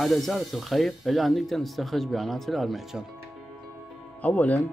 بعد إزالة الخيط الآن نقدر نستخرج بيانات الأرميتشر أولا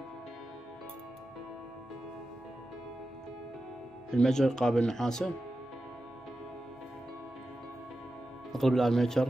المجرى قابل نحاسة نقلب الأرميتشر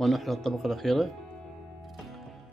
ونحرق الطبقة الأخيرة.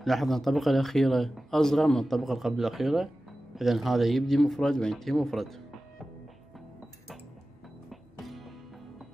لاحظ أن الطبقة الأخيرة أصغر من الطبقة قبل الأخيرة. إذا هذا يبدي مفرد وينتهي مفرد.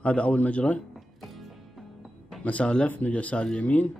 هذا أول مجرى. مسار لف نجي يسار اليمين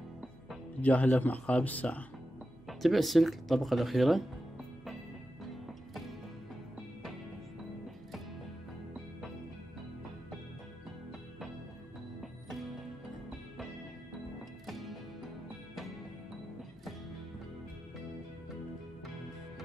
اتجاه اللف مع قارب الساعة تبع السلك للطبقة الأخيرة؟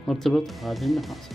مرتبط هذه النحاسة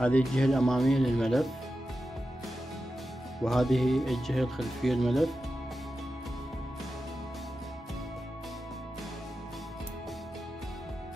هذه الجهة الأمامية للملف. وهذه الجهة الخلفية للملف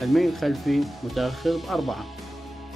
الميل الخلفي متأخر بأربعة.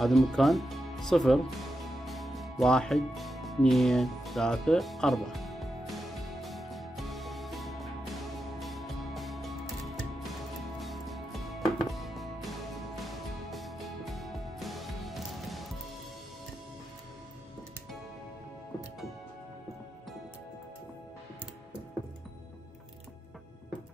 هذا المكان صفر واحد اثنين ثلاثة أربعة.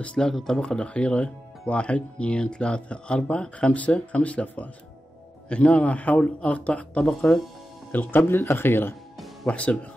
الأسلاك الطبقة الأخيرة واحد اثنين ثلاثة أربعة خمسة خمس لفات هنا راح أحاول أقطع الطبقة القبل الأخيرة وأحسبها.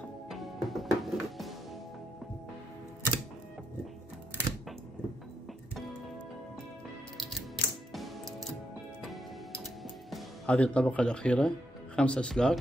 هذه الطبقة الأخيرة خمس أسلاك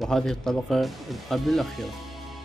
وهذه الطبقة القبل الأخيرة.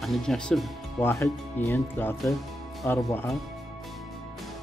راح نجي نحسبها. واحد اثنين ثلاثة أربعة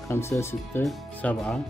خمسة ستة سبعة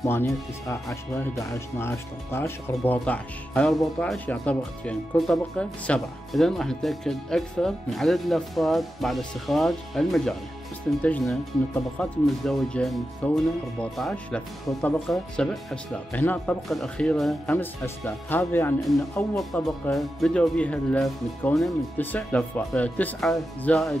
ثمانية تسعة عشرة أحد عشر اثنا عشر ثلاثة عشر أربعة عشر هاي أربعة عشر يعني طبقتين كل طبقة سبعة. إذا راح نتأكد أكثر من عدد اللفات بعد استخراج المجاري. استنتجنا أن الطبقات المزدوجة متكونة 14 لفة كل طبقة سبع أسلاك هنا الطبقة الأخيرة خمس أسلاك هذا يعني أن أول طبقة بدأوا بها اللف متكونة من تسع لفات. فتسعة زائد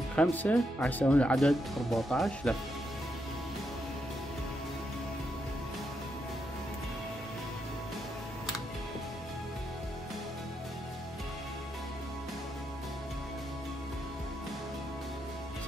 خمسة راح يساوي عدد 14 لفة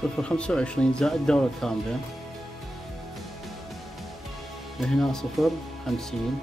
صفر خمسة وعشرين زائد دورة كاملة هنا صفر خمسين.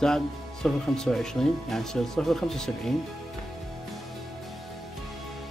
زائد صفر خمسة وعشرين يعني يصير صفر خمسة وسبعين.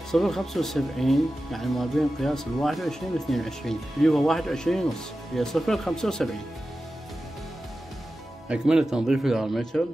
صفر خمسة وسبعين يعني ما بين قياس الواحد وعشرين واثنين وعشرين. اللي هو واحد وعشرين ونص هي صفر خمسة وسبعين. أكمل تنظيف الأرميتر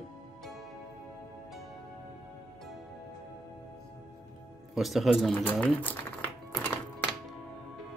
واستخرجنا مجاري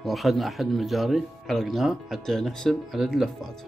وأخذنا أحد المجاري حرقناه حتى نحسب عدد اللفات.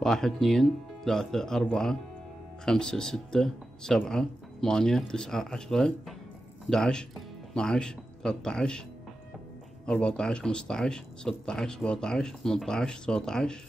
واحد اثنين ثلاثة أربعة خمسة ستة سبعة ثمانية تسعة عشرة أحد اثناعش ثلاثة عشر أربعة عشر خمسة عشر ستة عشر سبعة عشر ثمانية عشر سبعة عشر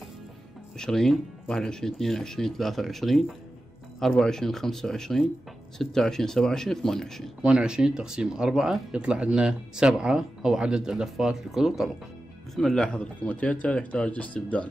عشرين واحد وعشرين اثنين وعشرين ثلاثة وعشرين أربعة وعشرين خمسة وعشرين ستة وعشرين سبعة وعشرين ثمانية وعشرين. ثمانية وعشرين تقسيم أربعة يطلع عندنا سبعة هو عدد اللفات لكل طبقة مثل ما نلاحظ ال commutator يحتاج استبدال.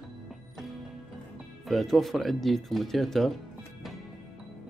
فتوفر عندي commutator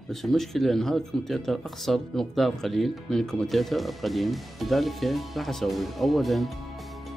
بس المشكلة إن هذا ال commutator أقصر بمقدار قليل من ال commutator القديم. لذلك راح أسوي اولا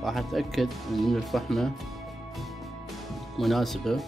راح أتأكد إن الفحمة مناسبة.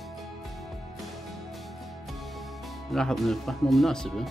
لاحظ ان الفحمة مناسبة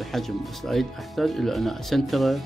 الحجم بس أحتاج إلى أن أسنتره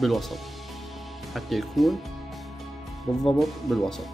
بالوسط حتى يكون بالضبط بالوسط.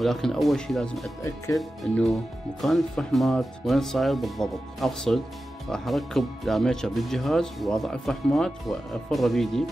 ولكن أول شي لازم أتأكد إنه مكان الفحمات وين صاير بالضبط. أقصد راح أركب لاميتشر بالجهاز وأضع الفحمات وأفر بيدي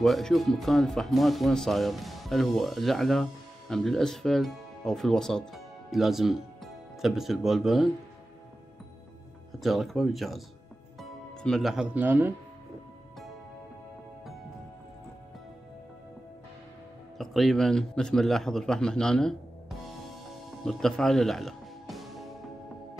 وأشوف مكان الفحمات وين صاير هل هو الأعلى أم للأسفل أو في الوسط. لازم ثبت ال ball bearing. حتى أركبه بالجهاز مثل ما لاحظت هنا تقريبا مثل ما نلاحظ الفحمة هنا مرتفعة للأعلى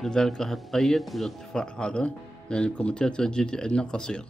لذلك راح نتقيد بالارتفاع هذا لأن ال commutator الجديد عندنا قصير.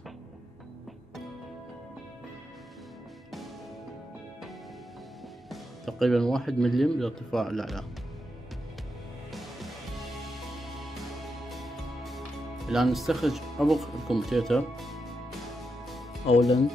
تقريبا واحد مليم الارتفاع الأعلى. الآن نستخرج عمق الكمبيوتر أولا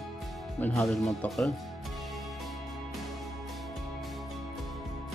من هذه المنطقة.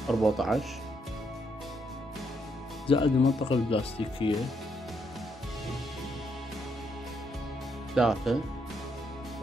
أربعة عشر. زائد المنطقة البلاستيكية. ثلاثة.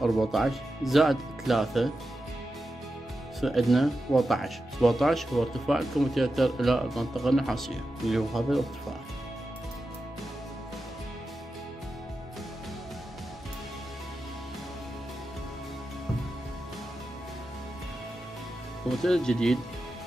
أربعة عشر. زائد ثلاثة. يصير عندنا سبعة عشر. سبعة عشر هو ارتفاع الكمبيوتر إلى المنطقة النحاسية. اللي هو هذا الارتفاع الكمبيوتر الجديد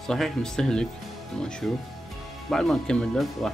صحيح مستهلك كما نشوف. بعد ما نكمل لف راح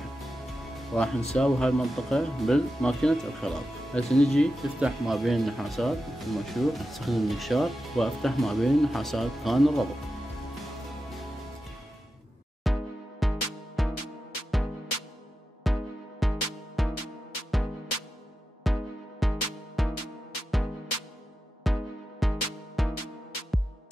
راح نساوي هاي المنطقة بالماكينة الخراط هسه نجي نفتح ما بين النحاسات مثل ما نشوف. نستخدم المنشار وأفتح ما بين النحاسات كان الربط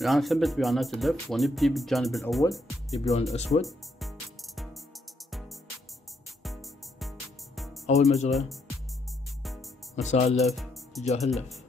الآن نثبت بيانات اللف ونبدي بالجانب الأول باللون الأسود. أول مجرى مسار اللف اتجاه اللف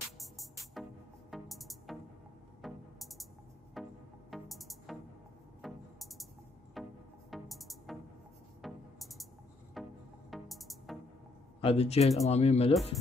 هذه الجهة الأمامية الملف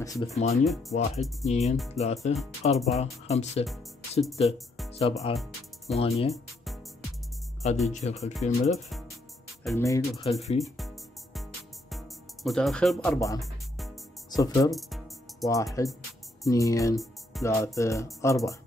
نحسب ثمانية واحد اثنين ثلاثة أربعة خمسة. ستة سبعة ثمانية. هذه الجهة الخلفية الملف الميل الخلفي. متأخر بأربعة. صفر واحد اثنين ثلاثة أربعة.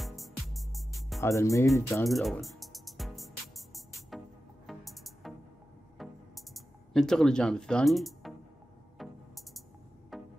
هذا الميل الجانب الأول. ننتقل للجانب الثاني.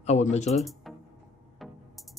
أول مجرى.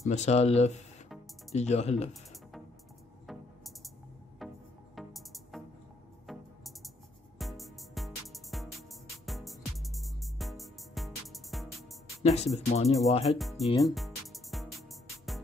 مسالف. اتجاه اللف. نحسب ثمانية واحد اثنين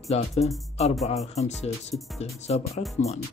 ثلاثة أربعة خمسة ستة سبعة ثمانية.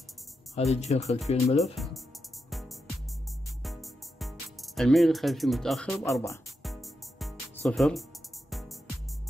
هذه الجهة الخلفية الملف الميل الخلفي متأخر بأربعة. صفر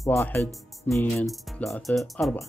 واحد اثنين ثلاثة أربعة.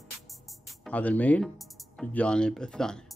هذا الميل الجانب الثاني.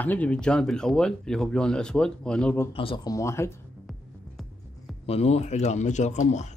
راح نبدأ بالجانب الأول اللي هو بلون الأسود ونربط عنصر رقم واحد ونروح إلى مجرى رقم واحد.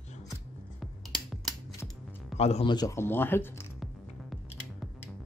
هذا هو مجرى رقم واحد.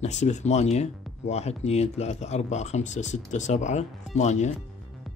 نحسب ثمانية واحد اثنين ثلاثة أربعة خمسة ستة سبعة ثمانية.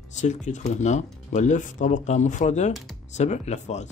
سلك يدخل هنا ونلف طبقة مفردة سبع لفات.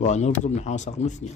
ونربط بنحاس رقم اثنين.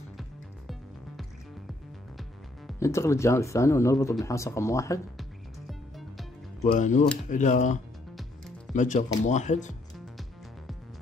ننتقل للجانب الثاني ونربط بنحاس رقم واحد ونروح إلى متجر رقم واحد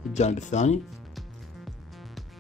الجانب الثاني.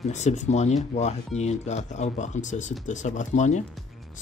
نحسب ثمانية واحد اثنين ثلاثة أربعة خمسة ستة سبعة ثمانية.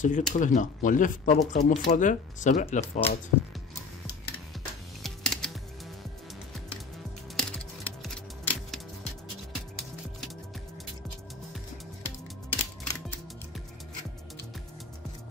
يدخل هنا. ونلف طبقة مفردة سبع لفات.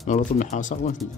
نربط المحاصة واثنين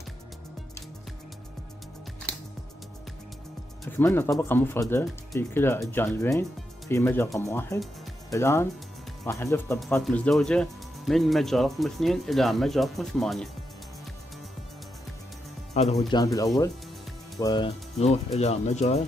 أكملنا طبقة مفردة في كلا الجانبين في مجرى رقم واحد. الآن راح نلف طبقات مزدوجة من مجرى رقم اثنين إلى مجرى رقم ثمانية. هذا هو الجانب الأول ونروح إلى مجرى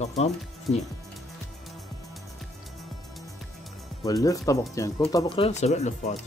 رقم اثنين. ونلف طبقتين. كل طبقة سبع لفات.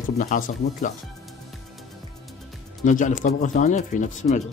بنحاس رقم ثلاثة نرجع لطبقة ثانية في نفس المجرى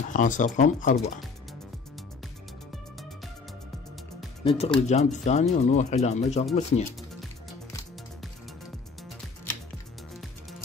نحاس رقم أربعة. ننتقل للجانب الثاني ونروح إلى مجرى اثنين.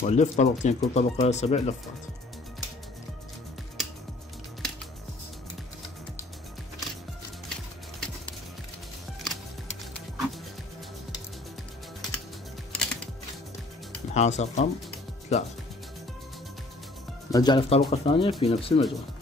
ونلف طبقتين كل طبقة سبع لفات. نحاس رقم ثلاثة نرجع للطبقة الثانية في نفس المجرى.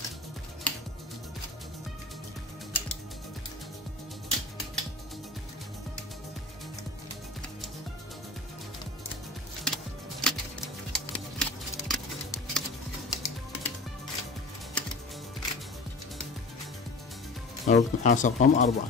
نحاس رقم أربعة.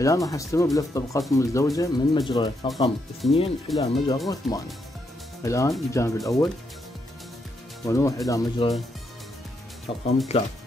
الآن راح استمر بلف طبقات مزدوجة من مجرى رقم اثنين إلى مجرى رقم ثمانية. الآن الجانب الأول. ونروح إلى مجرى رقم ثلاثة.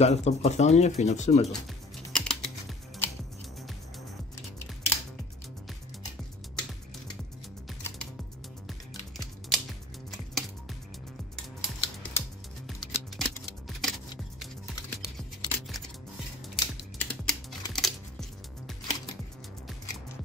نرجع للطبقة الثانية في نفس المجرى.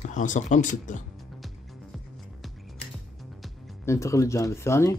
نحاس رقم ستة. ننتقل للجانب الثاني.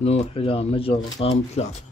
نروح إلى مجرى رقم ثلاثة.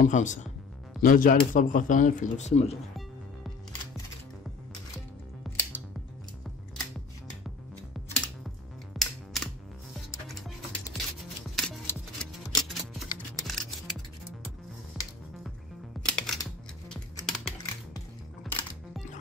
رقم خمسة. نرجع للطبقة الثانية في نفس المجال.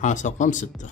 حاس رقم ستة.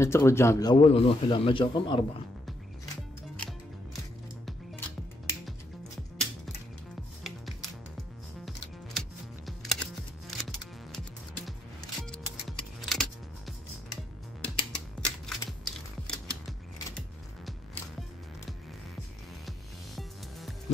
ننتقل للجانب الأول ونروح إلى مجال رقم أربعة.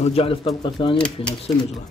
نرجع للطبقة الثانية في نفس المجرى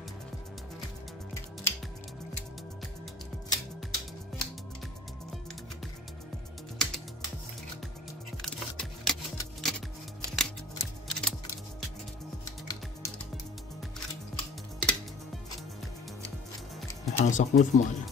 نحاس رقم ثمانية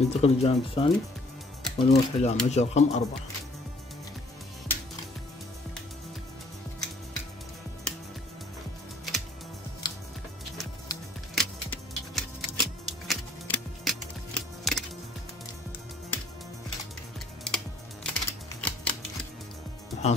ننتقل للجانب الثاني. ونروح إلى مجرى رقم أربعة.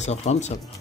رقم سبعة.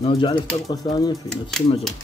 نرجع للطبقة الثانية في نفس المجرى.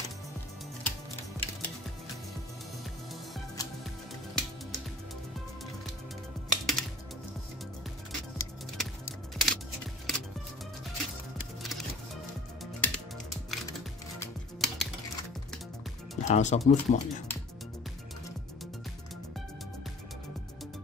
رقم ثمانية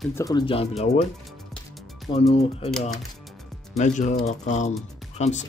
ننتقل للجانب الأول. ونروح إلى مجرى رقم خمسة.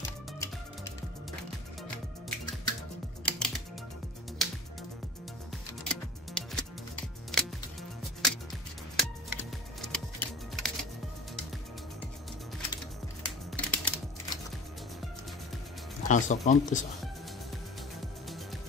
حاصل رقم تسعة.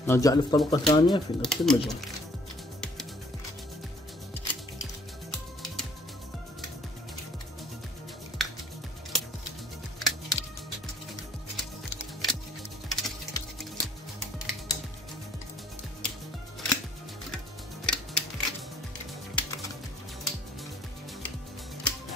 نرجع للطبقة الثانية في نفس المجرى.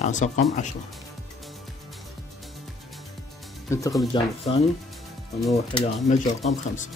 حاصل رقم عشرة. ننتقل للجانب الثاني. ونروح إلى مجرى رقم خمسة.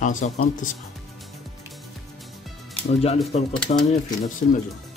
حاصل رقم تسعة. نرجع للطبقة الثانية في نفس المجرى.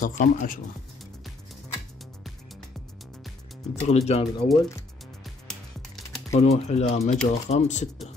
حاصل رقم عشرة. ننتقل للجانب الأول. ونروح إلى مجرى رقم ستة.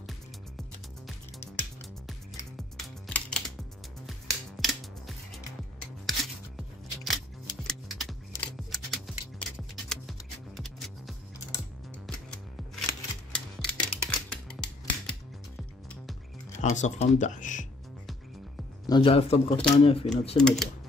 حاصل رقم 11 نرجع للطبقة الثانية في نفس المجرى.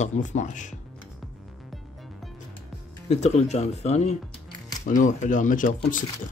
رقم 12 ننتقل للجانب الثاني. ونروح إلى مجرى رقم ستة.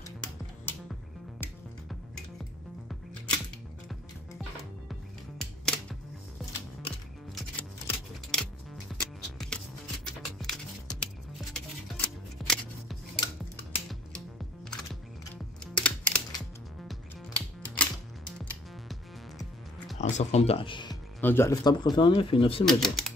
حاصل رقم 11 نرجع للطبقة الثانية في نفس المجرى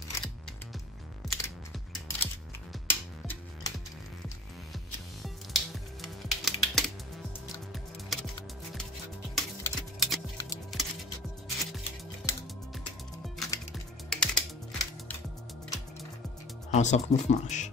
حاصل رقم 12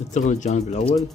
ننتقل للجانب الأول.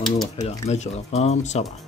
ونروح إلى مجرى رقم سبعة.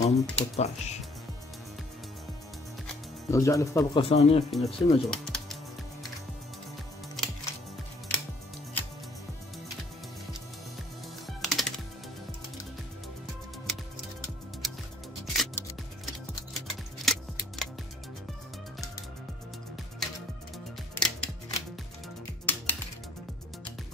رقم 13 نرجع للطبقة الثانية في نفس المجرى.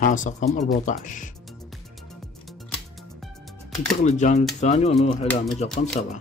حاصل رقم 14 ننتقل للجانب الثاني ونروح إلى مج رقم سبعة.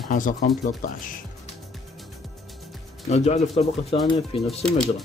نحاس رقم 13 نرجع له في الطبقة الثانية في نفس المجرى.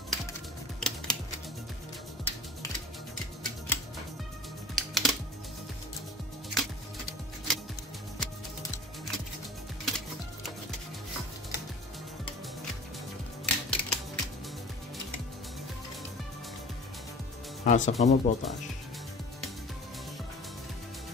نحاس رقم 14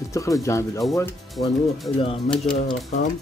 ننتقل الجانب الأول ونروح إلى مجرى رقم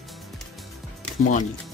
8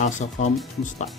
نحاس رقم 15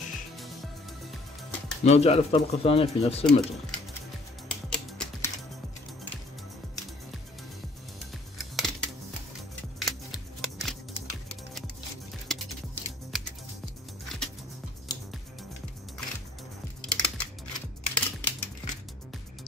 نرجع للطبقة الثانية في نفس المجرى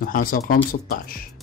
نحاس رقم 16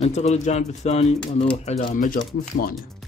ننتقل للجانب الثاني ونروح إلى مجرى رقم 8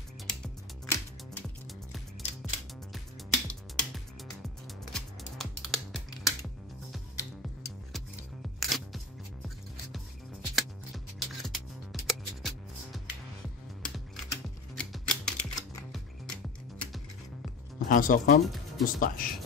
نحاس رقم 15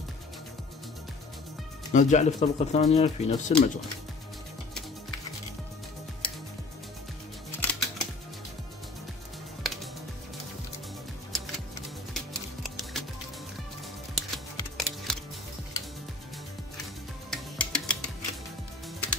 نرجع له في طبقة ثانية في نفس المجرى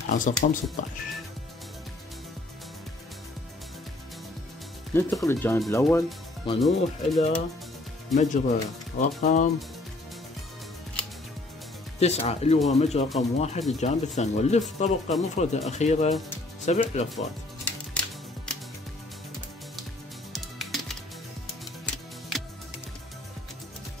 نحاس رقم 16 ننتقل للجانب الأول ونروح إلى مجرى رقم تسعة اللي هو مجرى رقم واحد للجانب الثاني. ونلف طبقة مفردة أخيرة سبع لفات.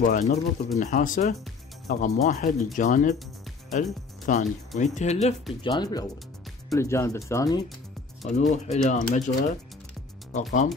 ونربط بالنحاسة رقم واحد للجانب الثاني وينتهي اللف للجانب الأول. للجانب الثاني ونروح إلى مجرى رقم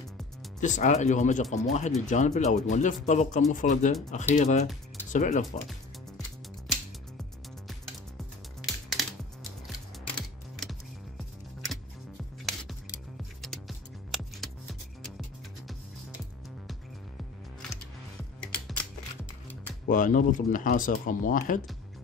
تسعة اللي هو مجرى رقم واحد للجانب الأول. ونلف طبقة مفردة أخيرة سبع لفات. ونربط بنحاسة رقم واحد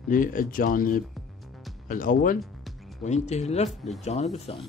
للجانب الأول وينتهي اللف للجانب الثاني.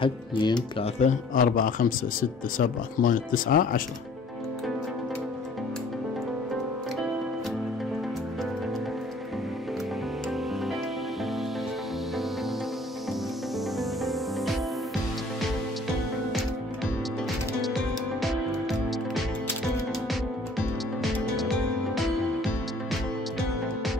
واحد اثنين ثلاثة أربعة خمسة ستة سبعة ثمانية تسعة عشرة.